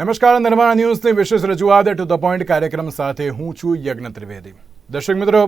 નમસ્કાર, નિર્માણ ન્યૂઝની વિશેષ રજૂઆત ટુ ધ પોઈન્ટ કાર્યક્રમ સાથે હું છું યજ્ઞ ત્રિવેદી. દર્શક મિત્રો,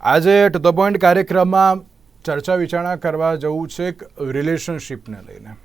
આજે ટુ ધ પોઈન્ટ કાર્યક્રમમાં ચર્ચા વિચારણા કરવા જવું છે એક રિલેશનશિપને લઈને.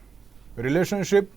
રિલેશનશિપ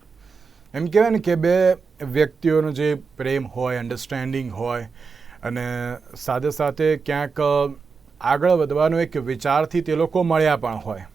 એમ કહેવાય ને કે બે વ્યક્તિઓનો જે પ્રેમ હોય અન્ડરસ્ટેન્ડિંગ હોય, અને સાથે સાથે ક્યાંક આગળ વધવાનો એક વિચારથી તે લોકો મળ્યા પણ હોય.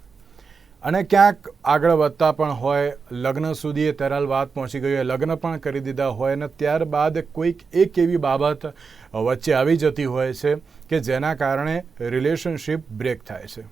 અને ક્યાંક આગળ વધતા પણ હોય, લગ્ન સુધી એ તરલ વાત પહોંચી ગઈ હોય, લગ્ન પણ કરી દીધા હોય અને ત્યારબાદ કોઈક એક એવી બાબત વચ્ચે આવી જતી હોય છે કે જેના કારણે રિલેશનશીપ બ્રેક થાય છે.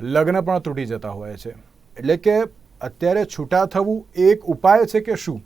લગ્ન પણ તૂટી જતા હોય છે. એટલે કે અત્યારે છૂટા થવું એ એક ઉપાય છે કે શું?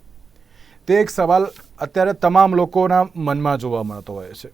તે એક સવાલ અત્યારે તમામ લોકોના મનમાં જોવા મળતો હોય છે.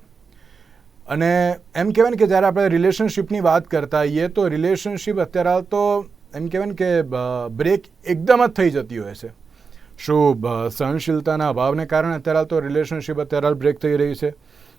અને એમ કહેવાય ને કે જ્યારે આપણે રિલેશનશિપની વાત કરતા હોઈએ તો રિલેશનશિપ અત્યારે તો એમ કહેવાય ને કે બ્રેક એકદમ જ થઈ જતી હોય છે. શું સહનશીલતાના અભાવને કારણે અત્યારે તો રિલેશનશિપ અત્યારે હાલ બ્રેક થઈ રહી છે.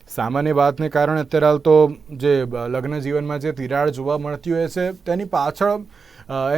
સામાન્ય વાતને કારણે અત્યારે હાલ તો જે લગ્ન જીવનમાં જે તિરાડ જોવા મળતી હોય છે, તેની પાછળ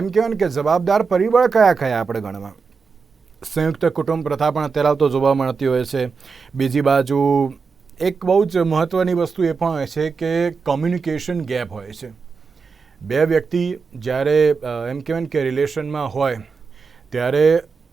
એમ કહેવાય ને કે જવાબદાર પરિબળ કયા કયા આપણે ગણવા? સંયુક્ત કુટુંબ પ્રથા પણ અત્યારે હાલ તો જોવા મળતી હોય છે. બીજી બાજુ એક બહુ જ મહત્ત્વની વસ્તુ એ પણ હોય છે કે કોમ્યુનિકેશન ગેપ હોય છે. બે વ્યક્તિ જ્યારે એમ કહેવાય કે રિલેશનમાં હોય, ત્યારે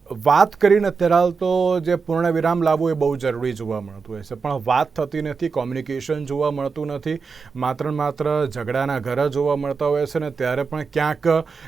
વાત કરીને અત્યારે તો જે પૂર્ણ વિરામ લાવવું એ બહુ જરૂરી જોવા મળતું હોય છે. પણ વાત થતી નથી કોમ્યુનિકેશન જોવા મળતું નથી, માત્ર માત્ર ઝઘડાના ઘર જોવા મળતા હોય છે ને ત્યારે પણ ક્યાંક,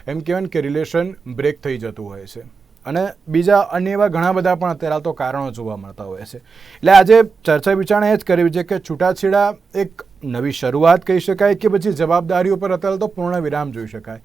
એમ કહેવાય કે રિલેશન બ્રેક થઈ જતું હોય છે. અને બીજા અન્ય એવા ઘણા બધા પણ અત્યારે તો કારણો જોવા મળતા હોય છે. એટલે આજે ચર્ચા વિચારણા એ જ કરવી છે કે છૂટાછેડા એક નવી શરૂઆત કહી શકાય કે પછી જવાબદારીઓ પર અત્યારે તો પૂર્ણ વિરામ જોઈ શકાય.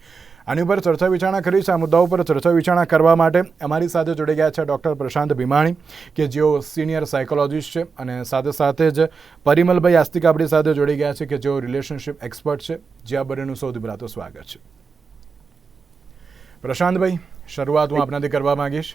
આની ઉપર ચર્ચા વિચારણા કરી છે આ મુદ્દાઓ પર ચર્ચા વિચારણા કરવા માટે અમારી સાથે જોડી ગયા છે ડૉક્ટર પ્રશાંત ભીમાણી, કે જેઓ સિનિયર સાયકોલોજિસ્ટ છે અને સાથે સાથે જ પરિમલભાઈ આસ્તિક આપણી સાથે જોડી ગયા છે કે જેઓ રિલેશનશિપ એક્સપર્ટ છે. જે આ બંનેનું સૌથી પહેલાં સ્વાગત છે. પ્રશાંતભાઈ શરૂઆત હું આપનાથી કરવા માંગીશ.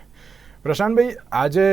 પ્રશાંતભાઈ આજે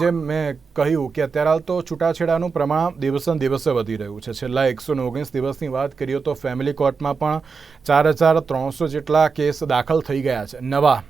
જેમ જે મેં કહ્યું કે અત્યારે હાલ તો છૂટાછેડાનું પ્રમાણ દિવસે દિવસે વધી રહ્યું છે. છેલ્લા એકસો ઓગણીસ દિવસની વાત કરીએ તો ફેમિલી કોર્ટમાં પણ ચાર હજાર ત્રણસો જેટલા કેસ દાખલ થઈ ગયા છે નવા.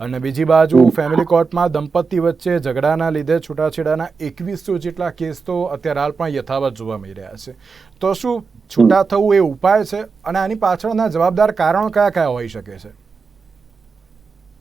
અને બીજી બાજુ ફેમિલી કોર્ટમાં દંપતી વચ્ચે ઝઘડાના લીધે છૂટાછેડાના એકવીસો જેટલા કેસ તો અત્યારે હાલ પણ યથાવત જોવા મળી રહ્યા છે. તો શું છૂટા થવું એ ઉપાય છે? અને આની પાછળના જવાબદાર કારણો કયા કયા હોઈ શકે છે?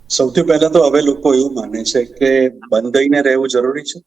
સૌથી પહેલા તો હવે લોકો એવું માને છે કે બંધાઈને રહેવું જરૂરી છે,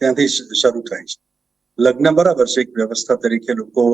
ત્યાંથી શરૂ થાય છે. લગ્ન બરાબર છે, એક વ્યવસ્થા તરીકે લોકો,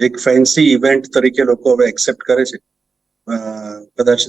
એક ફેન્સી ઇવેન્ટ તરીકે લોકો હવે એક્સેપ્ટ કરે છે. કદાચ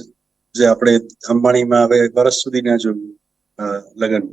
જે આપણે અંબાણીમાં હવે વર્ષ સુધી ના જોયું લગ્ન.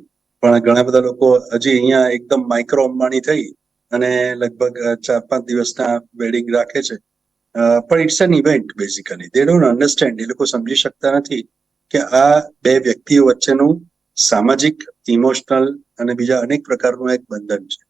પણ ઘણા બધા લોકો હજી અહીંયા એકદમ માઇક્રો અંબાણી થઈ અને લગભગ ચાર પાંચ દિવસના વેડિંગ રાખે છે. પણ it's an event basically they don't understand એ લોકો સમજી શકતા નથી. કે આ બે વ્યક્તિઓ વચ્ચેનું સામાજિક, ઇમોશનલ અને બીજા અનેક પ્રકારનું એક બંધન છે.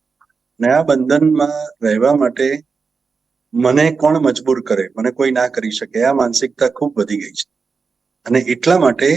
ને આ બંધનમાં રહેવા માટે મને કોણ મજબૂર કરે? મને કોઈ ના કરી શકે. આ માનસિકતા ખૂબ વધી ગઈ છે. અને એટલા માટે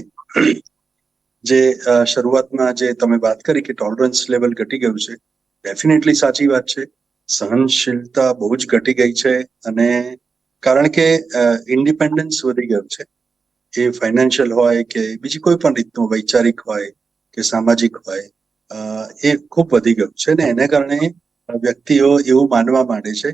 જે શરૂઆતમાં જે તમે વાત કરી કે ટોલરન્સ લેવલ ઘટી ગયું છે ડેફિનેટલી સાચી વાત છે. સહનશીલતા બહુ જ ઘટી ગઈ છે અને કારણ કે ઇન્ડિપેન્ડન્સ વધી ગયું છે. એ ફાઇનાન્શિયલ હોય કે બીજી કોઈ પણ રીતનું વૈચારિક હોય કે સામાજિક હોય એ ખૂબ વધી ગયું છે ને એને કારણે વ્યક્તિઓ એવું માનવા માંડે છે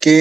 કે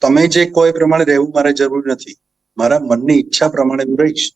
તમે જે કોઈ પ્રમાણે રહેવું મારે જરૂર નથી, મારા મનની ઈચ્છા પ્રમાણે હું રહીશ,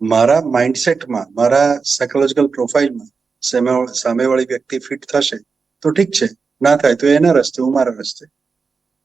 મારા માઇન્ડસેટમાં મારા સાયકોલોજીકલ પ્રોફાઇલમાં સામે સામેવાળી વ્યક્તિ ફિટ થશે તો ઠીક છે, ના થાય તો એના રસ્તે, હું મારા રસ્તે.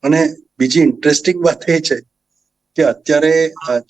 અને બીજી ઇન્ટરેસ્ટિંગ વાત એ છે કે અત્યારે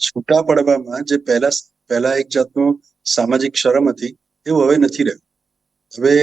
છૂટા પડવામાં જે પહેલા પહેલા એક જાતનું સામાજિક શરમ હતી, એવું હવે નથી રહ્યું. હવે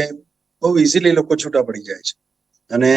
બહુ ઇઝીલી લોકો છૂટા પડી જાય છે. અને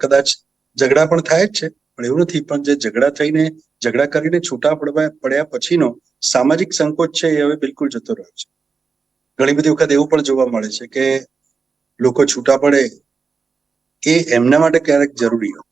કદાચ ઝઘડા પણ થાય જ છે, પણ એવું નથી. પણ જે ઝઘડા થઈને, ઝઘડા કરીને છૂટા પડવા, પડ્યા પછીનો સામાજિક સંકોચ છે એ હવે બિલકુલ જતો રહ્યો છે. ઘણી બધી વખત એવું પણ જોવા મળે છે કે લોકો છૂટા પડે એ એમના માટે ક્યારેક જરૂરી હોય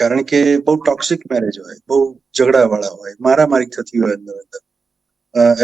કારણ કે બહુ ટોક્સિક મેરેજ હોય, બહુ ઝઘડાવાળા હોય, મારામારી થતી હોય અંદર અંદર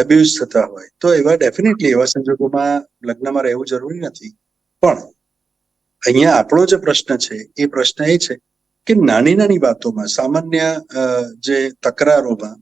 એબ્યુઝ થતા હોય, તો એવા ડેફિનેટલી એવા સંજોગોમાં લગ્નમાં રહેવું જરૂરી નથી. પણ અહીંયા આપણો જે પ્રશ્ન છે, એ પ્રશ્ન એ છે કે નાની નાની વાતોમાં સામાન્ય જે તકરારોમાં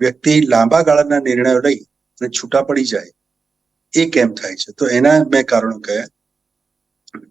વ્યક્તિ લાંબા ગાળાના નિર્ણયો લઈ અને છૂટા પડી જાય, એ કેમ થાય છે? તો એના મેં કારણો કહ્યા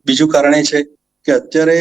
બીજું કારણ એ છે કે અત્યારે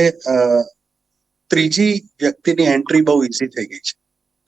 ત્રીજી વ્યક્તિની એન્ટ્રી બહુ ઈઝી થઈ ગઈ છે,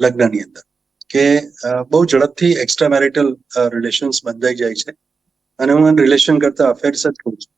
લગ્નની અંદર, કે બહુ ઝડપથી એક્સ્ટ્રા મેરિટલ રિલેશન્સ બંધાઈ જાય છે. અને હું રિલેશન કરતા અફેર્સ જ કહું છું.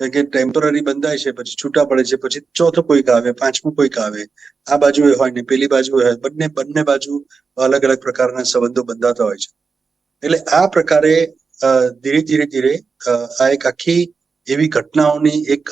કારણ કે ટેમ્પરરી બંધાય છે, પછી છૂટા પડે છે, પછી ચોથો કોઈક આવે, પાંચમું કોઈક આવે, આ બાજુ એ હોય ને પેલી બાજુ હોય, બંને બંને બાજુ અલગ અલગ પ્રકારના સંબંધો બંધાતા હોય છે. એટલે આ પ્રકારે ધીરે ધીરે ધીરે આ એક આખી એવી ઘટનાઓની એક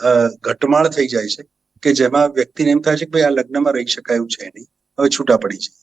ઘટમાળ થઈ જાય છે કે જેમાં વ્યક્તિને એમ થાય છે કે ભાઈ આ લગ્નમાં રહી શકાય એવું છે નહીં, હવે છૂટા પડી જઈએ.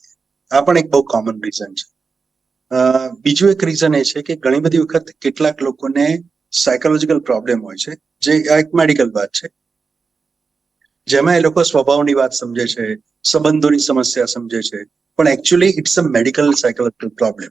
આ પણ એક બહુ કોમન રીઝન છે. બીજું એક રીઝન એ છે કે ઘણી બધી વખત કેટલાક લોકોને સાયકોલોજીકલ પ્રોબ્લેમ હોય છે, જે આ એક મેડિકલ વાત છે. જેમાં એ લોકો સ્વભાવની વાત સમજે છે, સંબંધોની સમસ્યા સમજે છે, પણ actually it's a medical psychological problem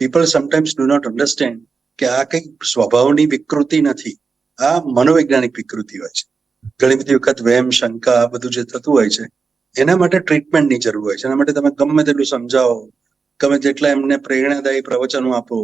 people sometimes do not understand કે આ કંઈક સ્વભાવની વિકૃતિ નથી, આ મનોવૈજ્ઞાનિક વિકૃતિ હોય છે. ઘણી બધી વખત વહેમ શંકા, આ બધું જે થતું હોય છે, એના માટે ટ્રીટમેન્ટની જરૂર હોય છે. એના માટે તમે ગમે તેટલું સમજાવો, ગમે તેટલા એમને પ્રેરણાદાયી પ્રવચનો આપો,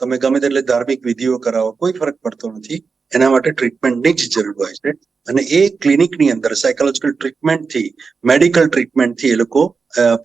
તમે ગમે તેટલે ધાર્મિક વિધિઓ કરાવો, કોઈ ફરક પડતો નથી. એના માટે ટ્રીટમેન્ટની જ જરૂર હોય છે. અને એ ક્લિનિકની અંદર સાયકોલોજીકલ ટ્રીટમેન્ટથી મેડિકલ ટ્રીટમેન્ટથી એ લોકો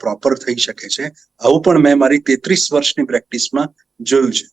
પ્રોપર થઈ શકે છે. આવું પણ મેં મારી તેત્રીસ વર્ષની પ્રેક્ટિસમાં જોયું છે.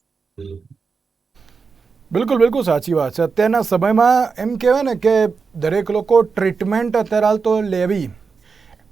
બિલકુલ બિલકુલ સાચી વાત છે. અત્યારના સમયમાં એમ કહેવાય ને કે દરેક લોકો ટ્રીટમેન્ટ અત્યારે હાલ તો લેવી.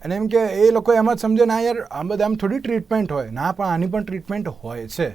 અને એમ કે એ લોકો એમ જ સમજે ના યાર આમ બધા આમ થોડી ટ્રીટમેન્ટ હોય. ના પણ આની પણ ટ્રીટમેન્ટ હોય છે.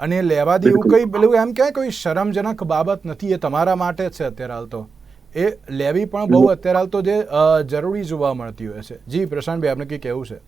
અને એ લેવાથી એવું કંઈ પેલું એમ કહેવાય કોઈ શરમજનક બાબત નથી એ તમારા માટે છે અત્યારે હાલ તો. એ લેવી પણ બહુ અત્યારે હાલ તો જે જરૂરી જોવા મળતી હોય છે. જી પ્રશાંતભાઈ આપને કંઈ કહેવું છે?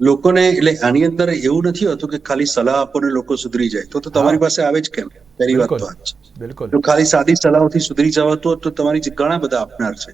લોકોને એટલે આની અંદર એવું નથી હોતું કે ખાલી સલાહ આપોને લોકો સુધરી જાય. તો તો તમારી પાસે આવે જ કેમ? પહેલી વાત તો છે. બિલકુલ. ખાલી સાદી સલાહથી સુધરી જવાતું તો તમારી ઘણા બધા આપનાર છે.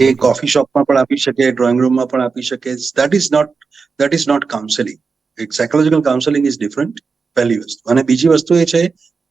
એ. કોફી શોપમાં પણ આપી શકે ડ્રોઈંગ રૂમમાં પણ આપી શકે. That is not that is not counselling એક સાયકોલોજીકલ કાઉન્સેલિંગ ઇઝ ડિફરન્ટ પહેલી વસ્તુ. અને બીજી વસ્તુ એ છે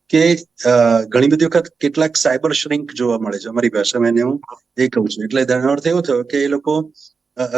કે ઘણી બધી વખત કેટલાક સાયબર શ્રિંક જોવા મળે છે. અમારી ભાષામાં એને હું એ કહું છું. એટલે તેનો અર્થ એવો થયો કે એ લોકો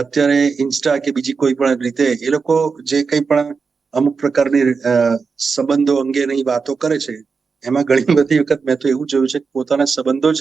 અત્યારે ઇન્સ્ટા કે બીજી કોઈ પણ રીતે એ લોકો જે કંઈ પણ અમુક પ્રકારની સંબંધો અંગેની વાતો કરે છે, એમાં ઘણી બધી વખત મેં તો એવું જોયું છે કે પોતાના સંબંધો જ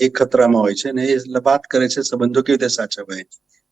એક ખતરામાં હોય છે અને એ વાત કરે છે સંબંધો કેવી રીતે સાચવાય.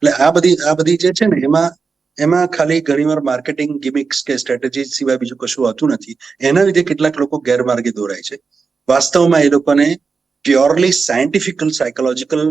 એટલે આ બધી આ બધી જે છે ને એમાં એમાં ખાલી ઘણીવાર માર્કેટિંગ ગિમિક્સ કે સ્ટ્રેટેજી સિવાય બીજું કશું હોતું નથી એના લીધે કેટલાક લોકો ગેરમાર્ગે દોરાય છે વાસ્તવમાં એ લોકોને પ્યોરલી સાયન્ટિફિકલ, સાયકોલોજીકલ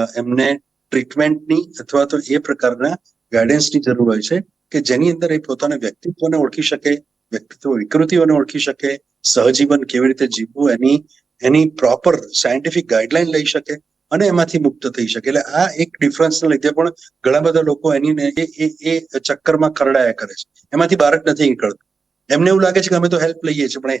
એમને ટ્રીટમેન્ટની અથવા તો એ પ્રકારના ગાઈડન્સની જરૂર હોય છે કે જેની અંદર એ પોતાના વ્યક્તિત્વને ઓળખી શકે, વ્યક્તિત્વ વિકૃતિઓને ઓળખી શકે, સહજીવન કેવી રીતે જીવવું, એની એની પ્રોપર સાયન્ટિફિક ગાઈડલાઈન લઈ શકે અને એમાંથી મુક્ત થઈ શકે. એટલે આ એક ડિફરન્સના લીધે પણ ઘણા બધા લોકો એની એ એ ચક્કરમાં ખરડાયા કરે છે. એમાંથી બહાર જ નથી નીકળતું. એમને એવું લાગે છે કે અમે તો હેલ્પ લઈએ છીએ, પણ એ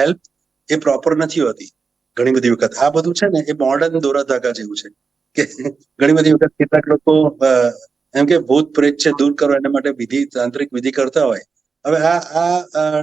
હેલ્પ એ પ્રોપર નથી હોતી ઘણી બધી વખત. આ બધું છે ને એ મોડર્ન દોરા ધાગા જેવું છે. કે ઘણી બધી વખત કેટલાક લોકો એમ કે ભૂત પ્રેત છે, દૂર કરો, એના માટે વિધિ, તાંત્રિક વિધિ કરતા હોય. હવે આ આ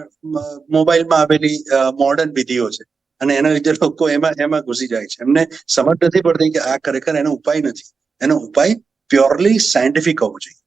મોબાઈલમાં આવેલી મોડર્ન વિધિઓ છે. અને એના લીધે લોકો એમાં એમાં ઘૂસી જાય છે. એમને સમજ નથી પડતી કે આ ખરેખર એનો ઉપાય નથી. એનો ઉપાય પ્યોરલી સાયન્ટિફિક હોવો જોઈએ.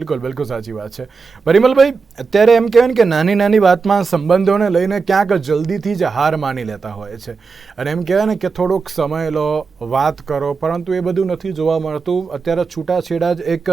બિલકુલ બિલકુલ સાચી વાત છે. પરિમલભાઈ અત્યારે એમ કહેવાય ને કે નાની નાની વાતમાં સંબંધોને લઈને ક્યાંક જલ્દીથી જ હાર માની લેતા હોય છે. અને એમ કહેવાય ને કે થોડોક સમય લો, વાત કરો, પરંતુ એ બધું નથી જોવા મળતું. અત્યારે છૂટાછેડા જ એક,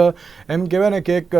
એમ કહેવાય ને કે એક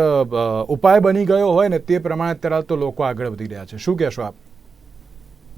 ઉપાય બની ગયો હોય ને તે પ્રમાણે અત્યારે તો લોકો આગળ વધી રહ્યા છે. શું કહેશો આપ?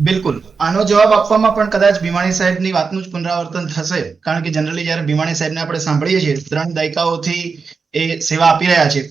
બિલકુલ. આનો જવાબ આપવામાં પણ કદાચ ભીમાણી સાહેબની વાતનું જ પુનરાવર્તન થશે. કારણ કે જનરલી જ્યારે ભીમાણી સાહેબને આપણે સાંભળીએ છીએ, ત્રણ દાયકાઓથી એ સેવા આપી રહ્યા છે.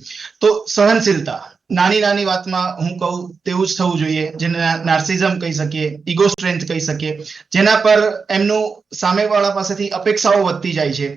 તો સહનશીલતા, નાની નાની વાતમાં હું કહું તેવું જ થવું જોઈએ, જેને નાર્સિઝમ કહી શકીએ ઇગો સ્ટ્રેન્થ કહી શકીએ, જેના પર એમનું સામેવાળા પાસેથી અપેક્ષાઓ વધતી જાય છે.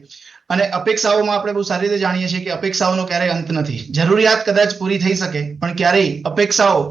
અને અપેક્ષાઓમાં આપણે બહુ સારી રીતે જાણીએ છીએ કે અપેક્ષાઓનો ક્યારેય અંત નથી. જરૂરિયાત કદાચ પૂરી થઈ શકે, પણ ક્યારેય અપેક્ષાઓ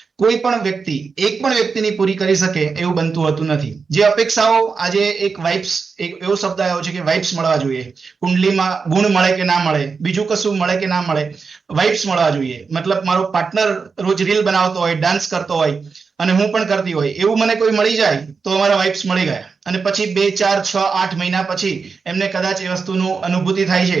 કોઈ પણ વ્યક્તિ, એક પણ વ્યક્તિની પૂરી કરી શકે એવું બનતું હતું નથી. જે અપેક્ષાઓ આજે એક વાઇબ્સ એક એવો શબ્દ આવ્યો છે કે વાઇબ્સ મળવા જોઈએ. કુંડલીમાં ગુણ મળે કે ના મળે, બીજું કશું મળે કે ના મળે વાઇબ્સ મળવા જોઈએ. મતલબ મારો પાર્ટનર રોજ રીલ બનાવતો હોય ડાન્સ કરતો હોય અને હું પણ કરતી હોય, એવું મને કોઈ મળી જાય તો અમારા વાઇફ્સ મળી ગયા. અને પછી બે, ચાર, છ, આઠ મહિના પછી એમને કદાચ એ વસ્તુનું અનુભૂતિ થાય છે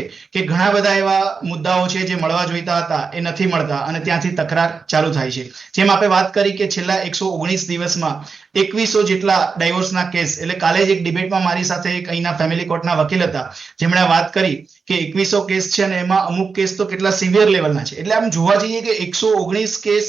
કે ઘણા બધા એવા મુદ્દાઓ છે જે મળવા જોઈતા હતા, એ નથી મળતા અને ત્યાંથી તકરાર ચાલુ થાય છે. જેમ આપણે વાત કરી કે છેલ્લા એકસો ઓગણીસ દિવસમાં એકવીસો જેટલા ડાયવોર્સના કેસ એટલે કાલે જ એક ડિબેટમાં મારી સાથે એક અહીંના ફેમિલી કોર્ટના વકીલ હતા. જેમણે વાત કરી કે એકવીસો કેસ છે અને એમાં અમુક કેસ તો કેટલા સિવિયર લેવલના છે. એટલે આમ જોવા જઈએ કે એકસો ઓગણીસ કેસ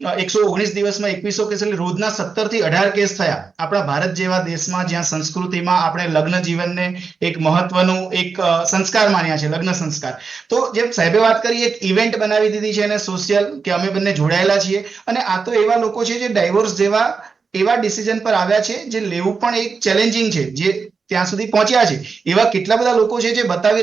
એકસો ઓગણીસ દિવસમાં એકવીસો કેસ એટલે રોજના સત્તરથી અઢાર કેસ થયા. આપણા ભારત જેવા દેશમાં જ્યાં સંસ્કૃતિમાં આપણે લગ્ન જીવનને એક મહત્વનું એક સંસ્કાર માન્યા છે, લગ્ન સંસ્કાર. તો જેમ સાહેબે વાત કરી, એક ઇવેન્ટ બનાવી દીધી છે અને સોશિયલ કે અમે બંને જોડાયેલા છીએ. અને આ તો એવા લોકો છે જે ડાયવોર્સ જેવા એવા ડિસિઝન પર આવ્યા છે, જે લેવું પણ એક ચેલેન્જિંગ છે. જે ત્યાં સુધી પહોંચ્યા છે. એવા કેટલા બધા લોકો છે જે બતાવી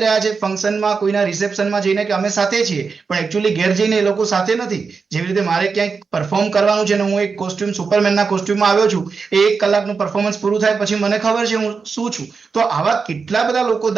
રહ્યા છે ફંક્શનમાં, કોઈના રિસેપ્શનમાં જઈને કે અમે સાથે છીએ, પણ એકચ્યુઅલી ઘેર જઈને એ લોકો સાથે નથી. જેવી રીતે મારે ક્યાંક પરફોર્મ કરવાનું છે ને હું એક કોસ્ટ્યુમ સુપરમેનના કોસ્ટ્યુમમાં આવ્યો છું, એ એક કલાકનું પરફોર્મન્સ પૂરું થાય પછી મને ખબર છે હું શું છું. તો આવા કેટલા બધા લોકો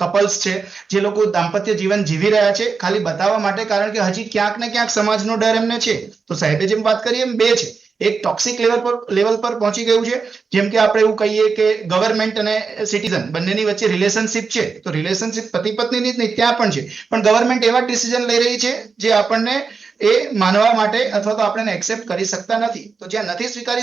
કપલ્સ છે જે લોકો દાંપત્ય જીવન જીવી રહ્યા છે, ખાલી બતાવવા માટે, કારણ કે હજી ક્યાંક ને ક્યાંક સમાજનો ડર એમને છે. તો સાહેબે જેમ વાત કરી એમ બે છે. એક ટોક્સિક લેવલ પર લેવલ પર પહોંચી ગયું છે. જેમ કે આપણે એવું કહીએ કે ગવર્મેન્ટ અને સિટીઝન બંનેની વચ્ચે રિલેશનશિપ છે. તો રિલેશનશિપ પતિ પત્નીની જ નહીં, ત્યાં પણ છે. પણ ગવર્મેન્ટ એવા ડિસિઝન લઈ રહી છે જે આપણને એ માનવા માટે અથવા તો આપણે એક્સેપ્ટ કરી શકતા નથી. તો જ્યાં નથી સ્વીકારી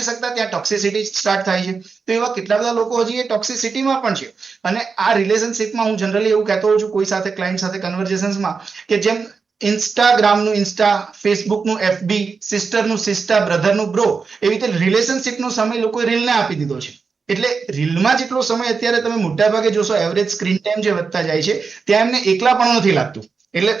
શકતા, ત્યાં ટોક્સિસિટી સ્ટાર્ટ થાય છે. તો એવા કેટલા બધા લોકો હજી એ ટોક્સિસિટીમાં પણ છે. અને આ રિલેશનશિપમાં હું જનરલી એવું કહેતો હોઉં છું કોઈ સાથે ક્લાયન્ટ સાથે કન્વર્ઝેશન્સમાં કે જેમ ઇન્સ્ટાગ્રામનું ઇન્સ્ટા ફેસબુકનું એફબી સિસ્ટરનું સિસ્ટા બ્રધરનું બ્રો એવી રીતે રિલેશનશિપનો સમય લોકોએ રીલને આપી દીધો છે. એટલે રીલમાં જેટલો સમય અત્યારે તમે મોટા ભાગે જોશો એવરેજ સ્ક્રીન ટાઈમ જે વધતા જાય છે, ત્યાં એમને પણ નથી લાગતું. એટલે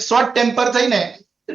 શોર્ટ ટેમ્પર થઈને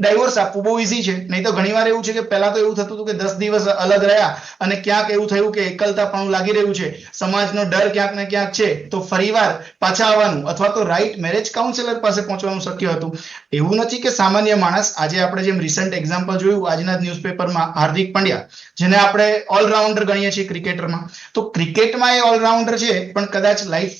ડાયવોર્સ આપવું બહુ ઈઝી છે. નહીં તો ઘણીવાર એવું છે કે પહેલા તો એવું થતું હતું કે દસ દિવસ અલગ રહ્યા અને ક્યાંક એવું થયું કે એકલતા પણ લાગી રહ્યું છે. સમાજનો ડર ક્યાંક ને ક્યાંક છે. તો ફરીવાર પાછા આવવાનું અથવા તો રાઈટ મેરેજ કાઉન્સિલર પાસે પહોંચવાનું શક્ય હતું. એવું નથી કે સામાન્ય માણસ, આજે આપણે જેમ રિસન્ટ એક્ઝામ્પલ જોયું, આજના ન્યૂઝપેપરમાં હાર્દિક પંડ્યા, જેને આપણે ઓલરાઉન્ડર ગણીએ છીએ ક્રિકેટરમાં તો ક્રિકેટમાં એ ઓલરાઉન્ડર છે, પણ કદાચ લાઈફ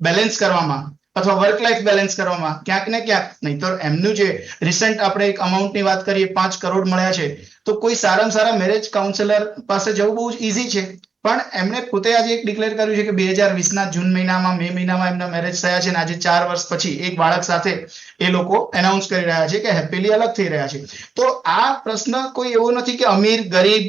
બેલેન્સ કરવામાં અથવા વર્ક લાઈફ બેલેન્સ કરવામાં ક્યાંક ને ક્યાંક, નહીં તો એમનું જે રિસેન્ટ આપણે એક અમાઉન્ટની વાત કરીએ, પાંચ કરોડ મળ્યા છે, તો કોઈ સારામાં સારા મેરેજ કાઉન્સેલર પાસે જવું બહુ જ ઇઝી છે. પણ એમણે પોતે આજે એક ડિક્લેર કર્યું છે કે બે હજાર વીસના જૂન મહિનામાં, મે મહિનામાં એમના મેરેજ થયા છે અને આજે ચાર વર્ષ પછી એક બાળક સાથે એ લોકો એનાઉન્સ કરી રહ્યા છે કે હેપીલી અલગ થઈ રહ્યા છે. તો આ પ્રશ્ન કોઈ એવો નથી કે અમીર, ગરીબ,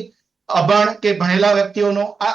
અભણ કે ભણેલા વ્યક્તિઓનો આ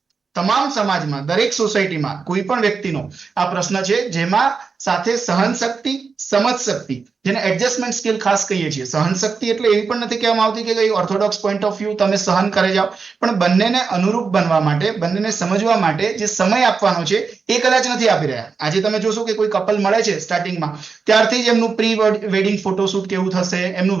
તમામ સમાજમાં દરેક સોસાયટીમાં કોઈ પણ વ્યક્તિનો આ પ્રશ્ન છે જેમાં સાથે સહન શક્તિ સમજ શક્તિ જેને એડજસ્ટમેન્ટ સ્કિલ ખાસ કહીએ છીએ. સહન શક્તિ એટલે એવી પણ નથી કહેવામાં આવતી કે કઈ ઓર્થોડોક્સ પોઈન્ટ ઓફ વ્યૂ તમે સહન કરે જાઓ. પણ બંનેને અનુરૂપ બનવા માટે, બંનેને સમજવા માટે જે સમય આપવાનો છે, એ કદાચ નથી આપી રહ્યા. આજે તમે જોશો કે કોઈ કપલ મળે છે સ્ટાર્ટિંગમાં ત્યારથી જ એમનું પ્રી વેડિંગ ફોટોશૂટ કેવું થશે, એમનું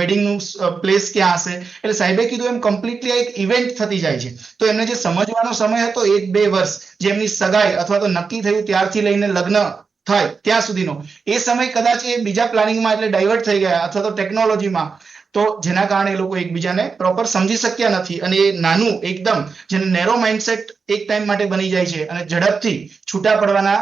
વેડિંગનું પ્લેસ ક્યાં હશે? એટલે સાહેબે કીધું એમ કમ્પ્લીટલી એક ઇવેન્ટ થતી જાય છે. તો એમને જે સમજવાનો સમય હતો એક બે વર્ષ જે એમની સગાઈ અથવા તો નક્કી થયું ત્યારથી લઈને લગ્ન થાય ત્યાં સુધીનો. એ સમય કદાચ એ બીજા પ્લાનિંગમાં એટલે ડાયવર્ટ થઈ ગયા અથવા તો ટેકનોલોજીમાં તો જેના કારણે એ લોકો એકબીજાને પ્રોપર સમજી શક્યા નથી અને એ નાનું એકદમ જેને નેરો માઇન્ડસેટ એક ટાઈમ માટે બની જાય છે અને ઝડપથી છૂટા પડવાના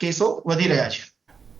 કેસો વધી રહ્યા છે.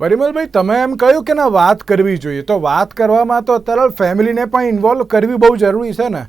પરિમલભાઈ, તમે એમ કહ્યું કે ના, વાત કરવી જોઈએ. તો વાત કરવામાં તો અત્યારે ફેમિલીને પણ ઇન્વોલ્વ કરવી બહુ જરૂરી છે ને.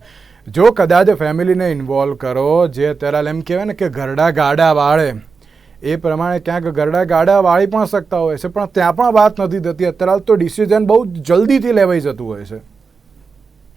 જો કદાચ ફેમિલીને ઇન્વોલ્વ કરો, જે અત્યારે એમ કહેવાય ને કે ઘરડા ગાડા વાળે એ પ્રમાણે ક્યાંક ગરડા ગાડા વાળી પણ શકતા હોય છે, પણ ત્યાં પણ વાત નથી થતી. અત્યારે તો ડિસિઝન બહુ જલ્દીથી લેવાઈ જતું હોય છે.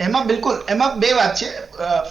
એમાં બિલકુલ, એમાં બે વાત છે.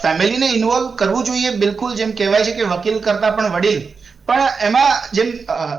ફેમિલીને ઇન્વોલ્વ કરવું જોઈએ બિલકુલ, જેમ કહેવાય છે કે વકીલ કરતા પણ વડીલ. પણ એમાં જેમ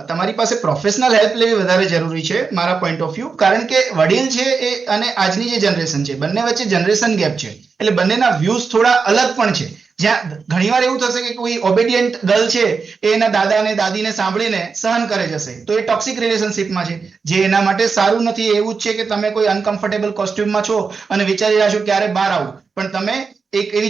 તમારી પાસે પ્રોફેશનલ હેલ્પ લેવી વધારે જરૂરી છે, મારા પોઈન્ટ ઓફ વ્યૂ કારણ કે વડીલ છે એ અને આજની જે જનરેશન છે, બંને વચ્ચે જનરેશન ગેપ છે. એટલે બંનેના વ્યૂઝ થોડા અલગ પણ છે. જ્યાં ઘણીવાર એવું થશે કે કોઈ ઓબેડિયન્ટ ગર્લ છે, એ એના દાદા અને દાદીને સાંભળીને સહન કરે જશે. તો એ ટોક્સિક રિલેશનશિપમાં છે. જે એના માટે સારું નથી, એવું જ છે કે તમે કોઈ અનકમ્ફર્ટેબલ કોસ્ટ્યુમમાં છો અને વિચારી રહ્યા છો ક્યારે બહાર આવું. પણ તમે એક એવી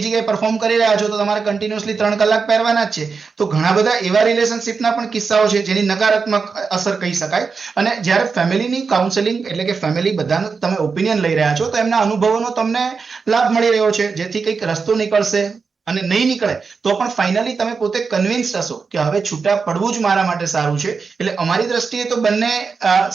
જગ્યાએ પરફોર્મ કરી રહ્યા છો તો તમારે કન્ટિન્યુઅસલી ત્રણ કલાક પહેરવાના જ છે. તો ઘણા બધા એવા રિલેશનશિપના પણ કિસ્સાઓ છે જેની નકારાત્મક અસર કહી શકાય. અને જ્યારે ફેમિલીની કાઉન્સેલિંગ એટલે કે ફેમિલી બધાનો તમે ઓપિનિયન લઈ રહ્યા છો, તો એમના અનુભવોનો તમને લાભ મળી રહ્યો છે. જેથી કંઈક રસ્તો નીકળશે. અને નહીં નીકળે, તો પણ ફાઇનલી તમે પોતે કન્વિન્સ હશો કે હવે છૂટા પડવું જ મારા માટે સારું છે. એટલે અમારી દ્રષ્ટિએ તો બંને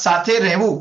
સાથે રહેવું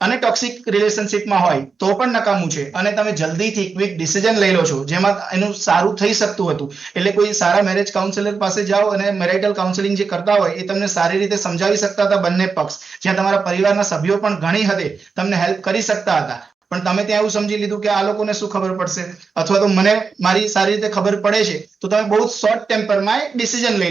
અને ટોક્સિક રિલેશનશિપમાં હોય તો પણ નકામું છે. અને તમે જલ્દીથી ક્વિક ડિસિઝન લઈ લો છો, જેમાં એનું સારું થઈ શકતું હતું. એટલે કોઈ સારા મેરેજ કાઉન્સિલર પાસે જાઓ અને મેરેટલ કાઉન્સેલિંગ જે કરતા હોય, એ તમને સારી રીતે સમજાવી શકતા હતા બંને પક્ષ. જ્યાં તમારા પરિવારના સભ્યો પણ ઘણી હદે તમને હેલ્પ કરી શકતા હતા. પણ તમે ત્યાં એવું સમજી લીધું કે આ લોકોને શું ખબર પડશે? અથવા તો મને મારી સારી રીતે ખબર પડે છે, તો તમે બહુ શોર્ટ ટેમ્પરમાં ડિસિઝન લઈ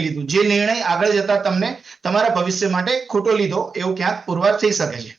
લીધું, જે નિર્ણય આગળ જતા તમને તમારા ભવિષ્ય માટે ખોટો લીધો, એવું ક્યાંક પુરવાર થઈ શકે છે.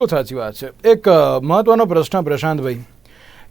સાચી વાત છે. એક મહત્વનો પ્રશ્ન પ્રશાંતભાઈ.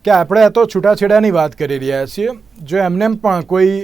કે આપણે તો છૂટાછેડાની વાત કરી રહ્યા છીએ. જો એમને એમ પણ કોઈ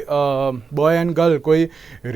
બોય એન્ડ ગર્લ કોઈ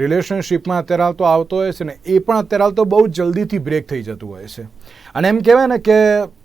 રિલેશનશિપમાં અત્યારે હાલ તો આવતો હોય છે ને, એ પણ અત્યારે હાલ તો બહુ જલ્દીથી બ્રેક થઈ જતું હોય છે. અને એમ કહેવાય ને કે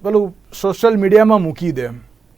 પેલું સોશિયલ મીડિયામાં મૂકી દે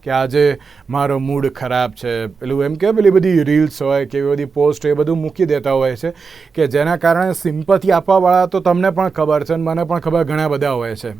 કે આજે મારો મૂડ ખરાબ છે. પેલું એમ કે પેલી બધી રીલ્સ હોય કે એવી બધી પોસ્ટ એ બધું મૂકી દેતા હોય છે કે જેના કારણે સિમ્પથી આપવાવાળા તો તમને પણ ખબર છે અને મને પણ ખબર ઘણા બધા હોય છે.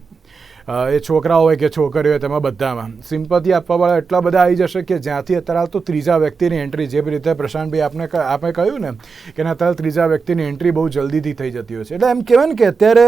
એ છોકરા હોય કે છોકરી હોય તેમાં બધામાં. સિમ્પથી આપવાવાળા એટલા બધા આવી જશે કે જ્યાંથી અત્યારે તો ત્રીજા વ્યક્તિની એન્ટ્રી જે રીતે પ્રશાંતભાઈ આપને ક- આપે કહ્યું ને, કે અત્યારે ત્રીજા વ્યક્તિની એન્ટ્રી બહુ જલ્દીથી થઈ જતી હોય છે. એટલે એમ કહેવાય ને કે અત્યારે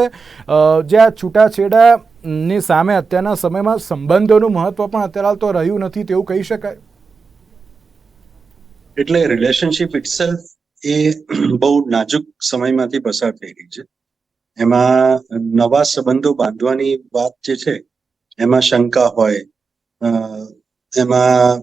જે આ છૂટાછેડાની સામે અત્યારના સમયમાં સંબંધોનું મહત્વ પણ અત્યારે તો રહ્યું નથી તેવું કહી શકાય. એટલે રિલેશનશિપ ઇટસેલ્ફ એ બહુ નાજુક સમયમાંથી પસાર થઈ રહી છે. એમાં નવા સંબંધો બાંધવાની વાત જે છે, એમાં શંકા હોય એમાં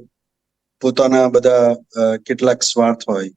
પોતાના બધા કેટલાક સ્વાર્થ હોય,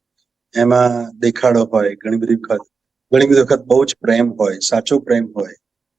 એમાં દેખાડો હોય, ઘણી બધી વખત, ઘણી બધી વખત બહુ જ પ્રેમ હોય, સાચો પ્રેમ હોય,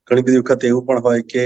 ઘણી બધી વખત એવું પણ હોય કે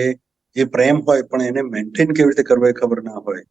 એ પ્રેમ હોય પણ એને મેન્ટેન કેવી રીતે કરવો એ ખબર ના હોય.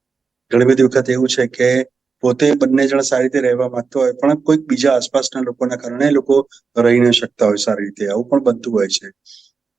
ઘણી બધી વખત એવું છે કે પોતે બંને જણ સારી રીતે રહેવા માંગતો હોય, પણ કોઈક બીજા આસપાસના લોકોના કારણે લોકો રહી ન શકતા હોય સારી રીતે. આવું પણ બનતું હોય છે.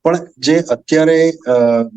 પણ જે અત્યારે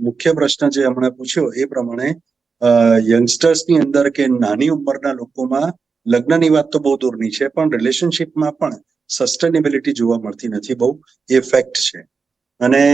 મુખ્ય પ્રશ્ન જે હમણાં પૂછ્યો એ પ્રમાણે યંગસ્ટર્સની અંદર કે નાની ઉંમરના લોકોમાં લગ્નની વાત તો બહુ દૂરની છે, પણ રિલેશનશિપમાં પણ સસ્ટેનેબિલિટી જોવા મળતી નથી. બહુ એ ફેક્ટ છે. અને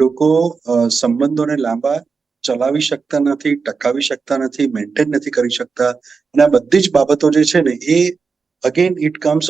લોકો સંબંધોને લાંબા ચલાવી શકતા નથી, ટકાવી શકતા નથી મેન્ટેન નથી કરી શકતા. અને આ બધી જ બાબતો જે છે ને, એ again it comes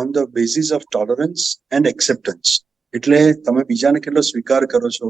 on the basis of tolerance and acceptance એટલે તમે બીજાને કેટલો સ્વીકાર કરો છો,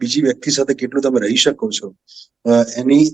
બીજી વ્યક્તિ સાથે કેટલું તમે રહી શકો છો એની,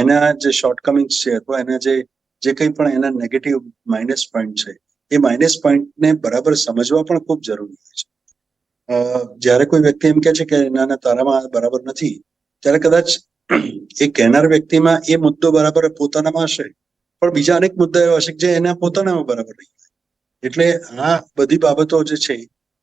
એના જે શોર્ટકમિંગ્સ છે અથવા એના જે જે કંઈ પણ એના નેગેટિવ માઇનસ પોઈન્ટ છે, એ માઇનસ પોઈન્ટને બરાબર સમજવા પણ ખૂબ જરૂરી હોય છે. જ્યારે કોઈ વ્યક્તિ એમ કહે છે કે, ના ના, તારામાં બરાબર નથી. ત્યારે કદાચ એ કહેનાર વ્યક્તિમાં એ મુદ્દો બરાબર પોતાનામાં હશે. પણ બીજા અનેક મુદ્દા એવા હશે જે એના પોતાનામાં બરાબર નહીં એટલે આ બધી બાબતો જે છે,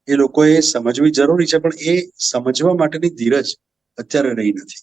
એ લોકોએ સમજવી જરૂરી છે, પણ એ સમજવા માટેની ધીરજ અત્યારે રહી નથી.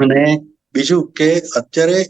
અને બીજું કે અત્યારે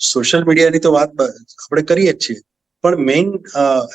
સોશિયલ મીડિયાની તો વાત આપણે કરીએ જ છીએ. પણ મેઇન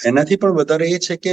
એનાથી પણ વધારે એ છે કે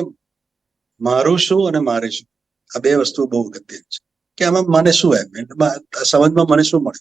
મારું શું અને મારે શું. આ બે વસ્તુ બહુ અગત્યની છે. કે આમાં મને શું એમાં? સંબંધમાં મને શું મળે?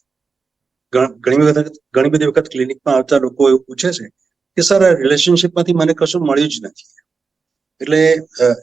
ઘણી વખત, ઘણી બધી વખત ક્લિનિકમાં આવતા લોકો એવું પૂછે છે કે, સર રિલેશનશિપમાંથી મને કશું મળ્યું જ નથી. એટલે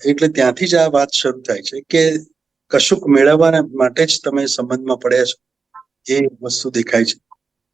એટલે ત્યાંથી જ આ વાત શરૂ થાય છે કે કશુંક મેળવવા માટે જ તમે સંબંધમાં પડ્યા છો. એ વસ્તુ દેખાય છે.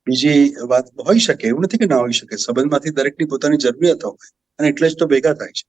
બીજી વાત હોઈ શકે, એવું નથી કે ના હોઈ શકે. સંબંધમાંથી દરેકની પોતાની જરૂરિયાતો હોય અને એટલે જ તો ભેગા થાય છે.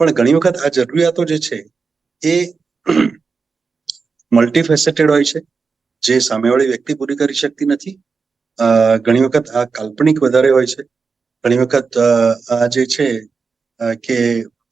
પણ ઘણી વખત આ જરૂરિયાતો જે છે એ મલ્ટીફેસેટેડ હોય છે, જે સામેવાળી વ્યક્તિ પૂરી કરી શકતી નથી. ઘણી વખત આ કાલ્પનિક વધારે હોય છે. ઘણી વખત આ જે છે કે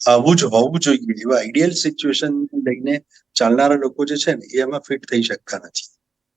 આવું જ હોવું જોઈએ, એવા આઈડિયલ સિચ્યુએશન લઈને ચાલનારા લોકો જે છે ને, એ એમાં ફિટ થઈ શકતા નથી.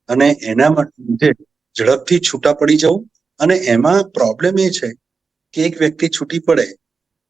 અને એના માટે ઝડપથી છૂટા પડી જવું અને એમાં પ્રોબ્લેમ એ છે કે એક વ્યક્તિ છૂટી પડે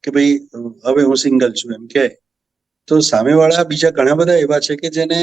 કે ભાઈ હવે હું સિંગલ છું એમ કે તો સામેવાળા બીજા ઘણા બધા એવા છે કે જેને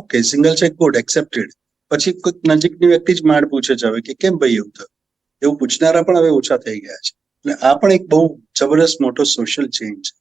ઓકે સિંગલ છે ગુડ એક્સેપ્ટેડ પછી નજીકની વ્યક્તિ જ માંડ પૂછે છે હવે કે કેમ ભાઈ એવું થયું? એવું પૂછનારા પણ હવે ઓછા થઈ ગયા છે. એટલે આ પણ એક બહુ જબરદસ્ત મોટો સોશિયલ ચેન્જ છે.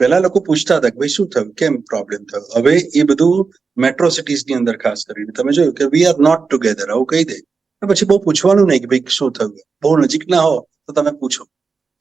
પહેલા લોકો પૂછતા હતા કે ભાઈ શું થયું? કેમ પ્રોબ્લેમ થયો? હવે એ બધું મેટ્રો સિટીઝની અંદર ખાસ કરીને. તમે જોયું કે વી આર નોટ ટુગેધર આવું કહી દે. પછી બહુ પૂછવાનું નહીં કે ભાઈ શું થયું? બહુ નજીક ના હો તો તમે પૂછો.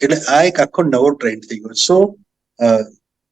એટલે આ એક આખો નવો ટ્રેન્ડ થઈ ગયો. સો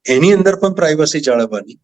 એની અંદર પણ પ્રાઇવસી જાળવવાની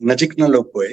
નજીકના લોકોએ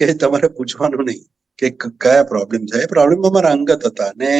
કે તમારે પૂછવાનું નહીં કે કયા પ્રોબ્લેમ થયા પ્રોબ્લેમ અમારા અંગત હતા અને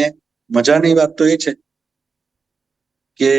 મજાની વાત તો એ છે કે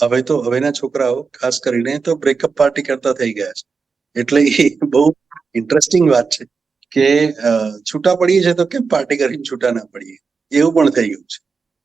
હવે તો, હવેના છોકરાઓ ખાસ કરીને તો બ્રેકઅપ પાર્ટી કરતા થઈ ગયા છે. એટલે એ બહુ ઇન્ટરેસ્ટિંગ વાત છે કે છૂટા પડીએ છે તો કેમ પાર્ટી કરીને છૂટા ના પડીએ? એવું પણ થઈ ગયું છે.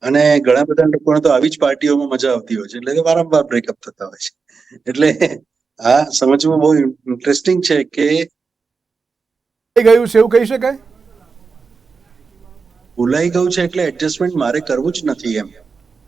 અને ઘણા બધા લોકોને તો આવી જ પાર્ટીઓમાં મજા આવતી હોય છે. એટલે કે વારંવાર બ્રેકઅપ થતા હોય છે. એટલે આ સમજવું બહુ ઇન્ટરેસ્ટિંગ છે કે ગયું છે એવું કહી શકાય? ભૂલાઈ ગયું છે એટલે એડજસ્ટમેન્ટ મારે કરવું જ નથી એમ.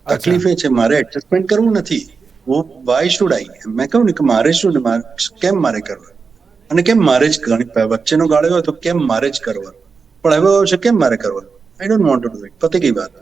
તકલીફ એ છે મારે એડજસ્ટમેન્ટ કરવું નથી. હું વાય શુડ આઈ મેં કહું ને કે મારે શું ને કેમ મારે કરવું? અને કેમ મારે જ ગણિત વચ્ચેનો ગાળો હોય તો કેમ મારે જ કરવાનું પણ હવે છે કેમ મારે કરવાનું I don't want to do it પતી ગઈ વાત.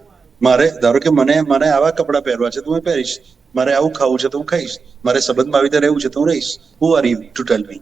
મારે ધારો કે મને મને આવા કપડાં પહેરવા છે તો હું પહેરીશ. મારે આવું ખાવું છે તો હું ખાઈશ. મારે સંબંધમાં આવી રીતે રહેવું છે તો હું રહીશ. Who are you to tell me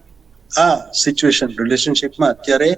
આ સિચ્યુએશન રિલેશનશિપમાં અત્યારે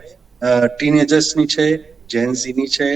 ટીનેજર્સની છે જેન્ઝીની છે,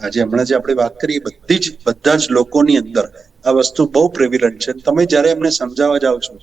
આજે હમણાં જે આપણે વાત કરી બધી જ, બધા જ લોકોની અંદર આ વસ્તુ બહુ પ્રેવિલન્ટ છે. તમે જ્યારે એમને સમજાવવા જાઓ છો,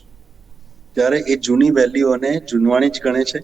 ત્યારે એ જૂની વેલ્યુઓને જૂનવાણી જ ગણે છે.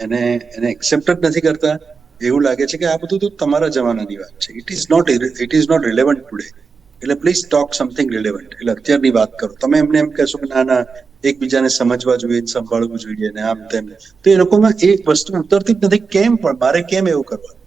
એને એને એક્સેપ્ટ જ નથી કરતા. એવું લાગે છે કે આ બધું તો તમારા જમાનાની વાત છે. It is not it is not relevant today એટલે પ્લીઝ ટોક સમથિંગ રિલેવન્ટ એટલે અત્યારની વાત કરો. તમે એમને એમ કહેશો કે ના ના, એકબીજાને સમજવા જોઈએ, સંભાળવું જોઈએ ને આમ તેમ. તો એ લોકોમાં એ વસ્તુ ઉતરતી જ નથી. કેમ પણ? મારે કેમ એવું કરવાનું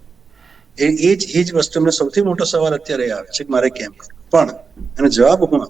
એ એ જ એ જ વસ્તુ એમને સૌથી મોટો સવાલ અત્યારે આવે છે કે મારે કેમ પણ, એનો જવાબ હું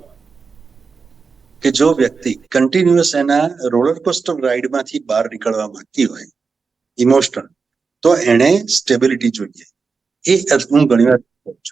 કે જો વ્યક્તિ કન્ટિન્યુઅસ એના રોલર કોસ્ટર રાઈડમાંથી બહાર નીકળવા માંગતી હોય ઇમોશનલ તો એને સ્ટેબિલિટી જોઈએ. એ હું ઘણી વાર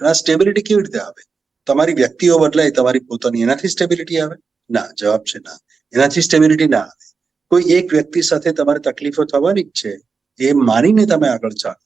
આ સ્ટેબિલિટી કેવી રીતે આવે? તમારી વ્યક્તિઓ બદલાય, તમારી પોતાની એનાથી સ્ટેબિલિટી આવે? ના, જવાબ છે ના. એનાથી સ્ટેબિલિટી ના આવે. કોઈ એક વ્યક્તિ સાથે તમારે તકલીફો થવાની જ છે, એ માનીને તમે આગળ ચાલો.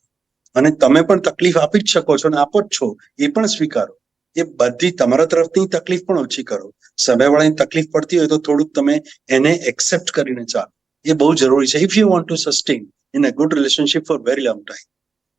અને તમે પણ તકલીફ આપી જ શકો છો અને આપો જ છો, એ પણ સ્વીકારો. એ બધી તમારા તરફની તકલીફ પણ ઓછી કરો. સામેવાળાની તકલીફ પડતી હોય તો થોડુંક તમે એને એક્સેપ્ટ કરીને ચાલો. એ બહુ જરૂરી છે. If you want to sustain in a good relationship for very long time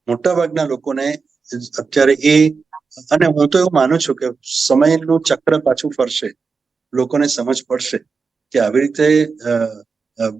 મોટાભાગના લોકોને અત્યારે એ અને હું તો એવું માનું છું કે સમયનું ચક્ર પાછું ફરશે. લોકોને સમજ પડશે કે આવી રીતે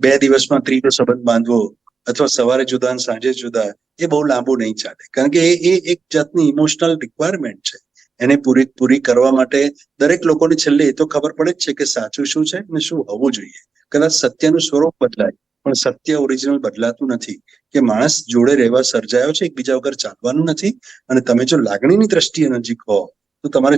બે દિવસમાં ત્રીજો સંબંધ બાંધવો અથવા સવારે જુદા અને સાંજે જુદા, એ બહુ લાંબુ નહીં ચાલે. કારણ કે એ એ એક જાતની ઇમોશનલ રિક્વાયરમેન્ટ છે. એને પૂરી પૂરી કરવા માટે દરેક લોકોને છેલ્લે એ તો ખબર પડે જ છે કે સાચું શું છે અને શું હોવું જોઈએ. કદાચ સત્યનું સ્વરૂપ બદલાય. પણ સત્ય ઓરિજિનલ બદલાતું નથી. કે માણસ જોડે રહેવા સર્જાયો છે, એકબીજા વગર ચાલવાનું નથી. અને તમે જો લાગણીની દ્રષ્ટિએ નજીક હો, તો તમારે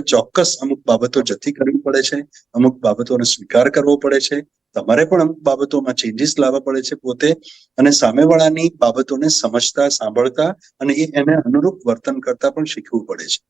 ચોક્કસ અમુક બાબતો જતી કરવી પડે છે, અમુક બાબતોનો સ્વીકાર કરવો પડે છે. તમારે પણ અમુક બાબતોમાં ચેન્જીસ લાવવા પડે છે પોતે. અને સામેવાળાની બાબતોને સમજતા, સાંભળતા અને એને અનુરૂપ વર્તન કરતા પણ શીખવું પડે છે.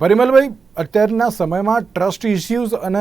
પરિમલભાઈ, અત્યારના સમયમાં ટ્રસ્ટ ઇસ્યુઝ અને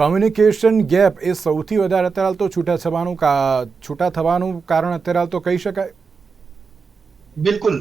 કમ્યુનિકેશન ગેપ એ સૌથી વધારે અત્યારે તો છૂટા થવાનું છૂટા થવાનું કારણ અત્યારે તો કહી શકાય? બિલકુલ.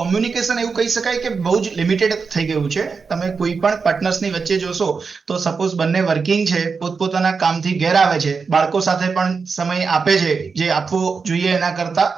કોમ્યુનિકેશન એવું કહી શકાય કે બહુ જ લિમિટેડ થઈ ગયું છે. તમે કોઈ પણ પાર્ટનર્સની વચ્ચે જોશો તો સપોઝ બંને વર્કિંગ છે, પોતપોતાના કામથી ઘેર આવે છે, બાળકો સાથે પણ સમય આપે છે, જે આપવો જોઈએ એના કરતા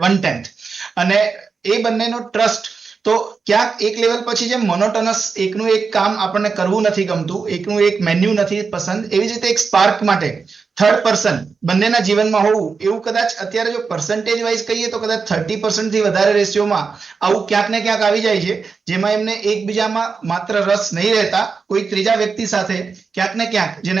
વન ટેન્થ અને એ બંનેનો ટ્રસ્ટ તો ક્યાંક એક લેવલ પછી જેમ મોનોટોનસ એકનું એક કામ આપણને કરવું નથી ગમતું, એકનું એક મેન્યુ નથી પસંદ, એવી જ રીતે એક સ્પાર્ક માટે થર્ડ પર્સન બંનેના જીવનમાં હોવું, એવું કદાચ અત્યારે જો પર્સન્ટેજ વાઇઝ કહીએ તો કદાચ થર્ટી થી વધારે રેશિયોમાં આવું ક્યાંક ને ક્યાંક આવી જાય છે, જેમાં એમને એકબીજામાં માત્ર રસ નહીં રહેતા, કોઈ ત્રીજા વ્યક્તિ સાથે ક્યાંક ને ક્યાંક, જેને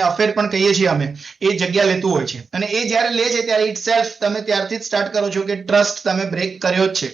અફેર પણ કહીએ છીએ અમે, એ જગ્યા લેતું હોય છે. અને એ જ્યારે લે છે ત્યારે ઇટ સેલ્ફ તમે ત્યારથી જ સ્ટાર્ટ કરો છો કે ટ્રસ્ટ તમે બ્રેક કર્યો જ છે.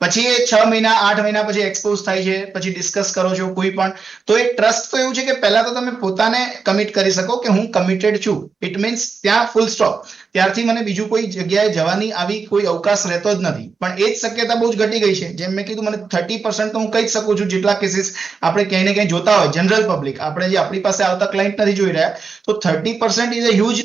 પછી એ છ મહિના, આઠ મહિના પછી એક્સપોઝ થાય છે, પછી ડિસ્કસ કરો છો કોઈ પણ. તો એ ટ્રસ્ટ તો એવું છે કે પહેલા તો તમે પોતાને કમિટ કરી શકો કે હું કમિટેડ છું. ઇટ મીન્સ ત્યાં ફૂલ સ્ટોપ ત્યારથી મને બીજું કોઈ જગ્યાએ જવાની આવી કોઈ અવકાશ રહેતો જ નથી. પણ એ જ શક્યતા બહુ જ ઘટી ગઈ છે. જેમ મેં કીધું, મને થર્ટી તો હું કહી શકું છું જેટલા કેસીસ આપણે ક્યાંય ને ક્યાંય જોતા હોય જનરલ પબ્લિક આપણે જે આપણી પાસે આવતા ક્લાયન્ટ નથી જોઈ રહ્યા, તો thirty percent is a huge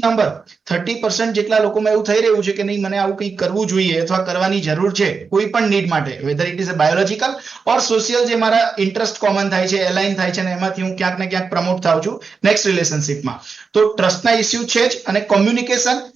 number thirty percent જેટલા લોકોમાં એવું થઈ રહ્યું છે કે નહીં, મને આવું કંઈક કરવું જોઈએ અથવા કરવાની જરૂર છે. કોઈ પણ નીડ માટે. Whether it is biological or social જે મારા ઇન્ટરેસ્ટ કોમન થાય છે એલાઇન થાય છે અને એમાંથી હું ક્યાંક ને ક્યાંક પ્રમોટ થાઉં છું નેક્સ્ટ રિલેશનશિપમાં તો ટ્રસ્ટના ઇસ્યુ છે જ અને કોમ્યુનિકેશન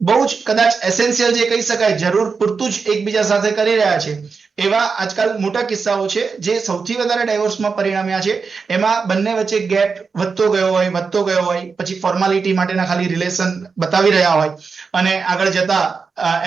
બહુ જ કદાચ એસેન્શિયલ જે કહી શકાય, જરૂર પૂરતું જ એકબીજા સાથે કરી રહ્યા છે. એવા આજકાલ મોટા કિસ્સાઓ છે જે સૌથી વધારે ડાયવોર્સમાં પરિણમ્યા છે. એમાં બંને વચ્ચે ગેપ વધતો ગયો હોય, વધતો ગયો હોય, પછી ફોર્માલિટી માટેના ખાલી રિલેશન બતાવી રહ્યા હોય અને આગળ જતા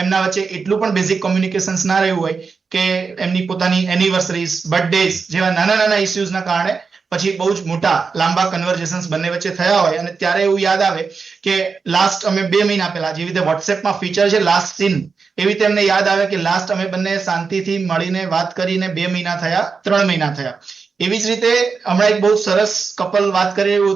એમના વચ્ચે એટલું પણ બેઝિક કોમ્યુનિકેશન્સ ના રહ્યું હોય કે એમની પોતાની એનિવર્સરીઝ બર્થડેઝ જેવા નાના નાના ઇસ્યુઝના કારણે પછી બહુ જ મોટા, લાંબા કન્વર્ઝેશન્સ બંને વચ્ચે થયા હોય. અને ત્યારે એવું યાદ આવે કે લાસ્ટ અમે બે મહિના પહેલા જેવી રીતે વોટ્સએપમાં ફીચર છે લાસ્ટ સીન એવી રીતે એમને યાદ આવે કે લાસ્ટ અમે બંને શાંતિથી મળીને વાત કરીને બે મહિના થયા, ત્રણ મહિના થયા. એવી જ રીતે હમણાં એક બહુ સરસ કપલ વાત કરી રહ્યું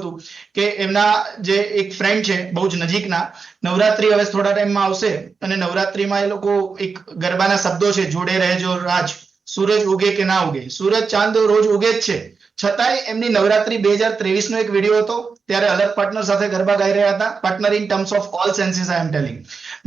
હતું કે એમના જે એક ફ્રેન્ડ છે, બહુ જ નજીકના, નવરાત્રી હવે થોડા ટાઈમમાં આવશે અને નવરાત્રીમાં એ લોકો એક ગરબાના શબ્દો છે, જોડે રહેજો રાજ. સૂરજ ઉગે કે ના ઉગે? સૂરજ, ચાંદ રોજ ઉગે જ છે. છતાંય એમની નવરાત્રી બે હજાર ત્રેવીસ નો એક વીડિયો હતો. ત્યારે અલગ પાર્ટનર સાથે ગરબા ગાઈ રહ્યા હતા. Partner in terms of all senses I am telling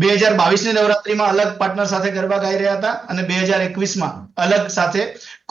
બે હજાર બાવીસની નવરાત્રીમાં અલગ પાર્ટનર સાથે ગરબા ગાઈ રહ્યા હતા અને બે હજાર એકવીસમાં અલગ સાથે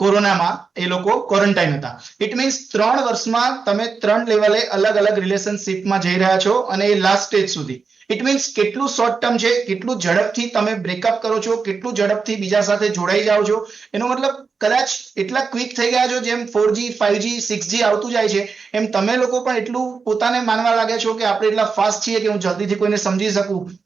કોરોનામાં એ લોકો ક્વોરન્ટાઇન હતા. ઇટ મીન્સ ત્રણ વર્ષમાં તમે ત્રણ લેવલે અલગ અલગ રિલેશનશિપમાં જઈ રહ્યા છો અને એ લાસ્ટ સ્ટેજ સુધી. ઇટ મીન્સ કેટલું શોર્ટ ટર્મ છે, કેટલું ઝડપથી તમે બ્રેકઅપ કરો છો, કેટલું ઝડપથી બીજા સાથે જોડાઈ જાઓ છો. એનો મતલબ કદાચ એટલા ક્વિક થઈ ગયા છો જેમ ફોરજી ફાઈવજી સિક્સજી આવતું જાય છે, એમ તમે લોકો પણ એટલું પોતાને માનવા લાગ્યા છો કે આપણે એટલા ફાસ્ટ છીએ કે હું જલ્દીથી કોઈને સમજી શકું,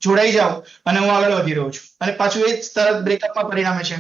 જોડાઈ જાઉં અને હું આગળ વધી રહ્યો છું. અને પાછું એ જ તરત બ્રેકઅપમાં પરિણામે છે.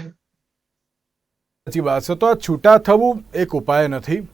સાચી વાત છે. તો આ છૂટા થવું એક ઉપાય નથી.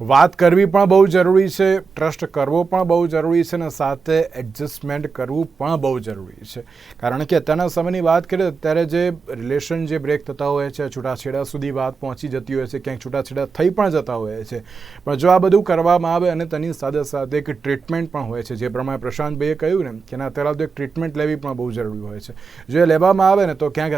વાત કરવી પણ બહુ જરૂરી છે, ટ્રસ્ટ કરવો પણ બહુ જરૂરી છે અને સાથે એડજસ્ટમેન્ટ કરવું પણ બહુ જરૂરી છે. કારણ કે અત્યારના સમયની વાત કરીએ તો ત્યારે જે રિલેશન જે બ્રેક થતા હોય છે, છૂટાછેડા સુધી વાત પહોંચી જતી હોય છે, ક્યાંક છૂટાછેડા થઈ પણ જતા હોય છે. પણ જો આ બધું કરવામાં આવે અને તેની સાથે સાથે એક ટ્રીટમેન્ટ પણ હોય છે, જે પ્રમાણે પ્રશાંતભાઈએ કહ્યું ને કે ના, અત્યારે તો એક ટ્રીટમેન્ટ લેવી પણ બહુ જરૂરી હોય છે. જો એ લેવામાં આવે ને તો ક્યાંક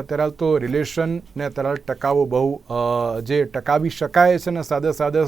અત્યારે તો રિલેશનને અત્યારે ટકાવવું બહુ જે ટકાવી શકાય છે અને સાથે સાથે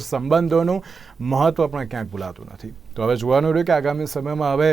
સંબંધોનું મહત્વ પણ ક્યાંક ભૂલાતું નથી. તો હવે જોવાનું રહ્યું કે આગામી સમયમાં હવે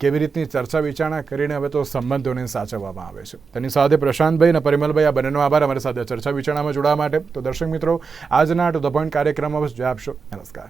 કેવી રીતની ચર્ચા વિચારણા કરીને હવે તો સંબંધોને સાચવવામાં આવે છે. તેની સાથે પ્રશાંતભાઈ અને પરિમલભાઈ, આ બંનેનો આભાર. અમારી સાથે ચર્ચા વિચારણામાં જોડાવા માટે. તો દર્શક મિત્રો, આજના ટુ ધ પોઈન્ટ કાર્યક્રમમાં બસ આપશો નમસ્કાર.